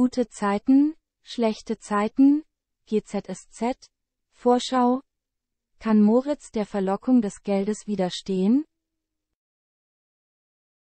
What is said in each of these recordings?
Gute Zeiten, schlechte Zeiten, GZSZ, Vorschau. Kann Moritz der Verlockung des Geldes widerstehen?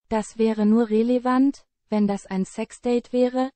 Das wäre nur relevant, wenn das ein Sexdate wäre,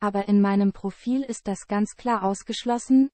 aber in meinem Profil ist das ganz klar ausgeschlossen,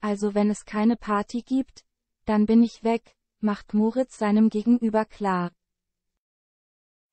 also wenn es keine Party gibt, dann bin ich weg, macht Moritz seinem Gegenüber klar.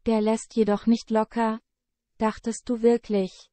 Der lässt jedoch nicht locker. Dachtest du wirklich?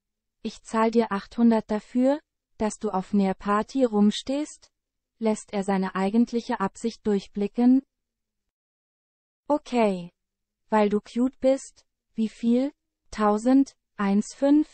Ich zahl dir 800 dafür, dass du auf Näher Party rumstehst? Lässt er seine eigentliche Absicht durchblicken? Okay. Weil du cute bist? Wie viel? 1000? 1,5?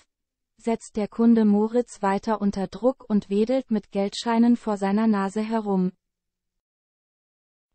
Setzt der Kunde Moritz weiter unter Druck und wedelt mit Geldscheinen vor seiner Nase herum.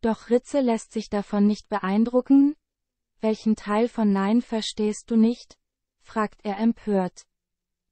Doch Ritze lässt sich davon nicht beeindrucken. Welchen Teil von Nein verstehst du nicht? fragt er empört.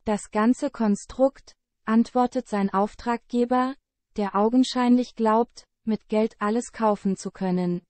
Das ganze Konstrukt, antwortet sein Auftraggeber, der augenscheinlich glaubt, mit Geld alles kaufen zu können.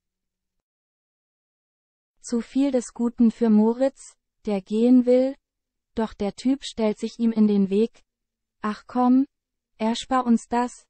Zu viel des Guten für Moritz, der gehen will, doch der Typ stellt sich ihm in den Weg. Ach komm, erspar uns das.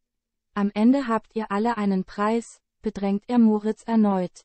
Am Ende habt ihr alle einen Preis, bedrängt er Moritz erneut.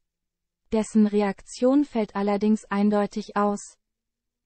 Dessen Reaktion fällt allerdings eindeutig aus.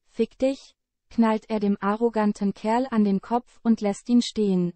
Fick dich, knallt er dem arroganten Kerl an den Kopf und lässt ihn stehen.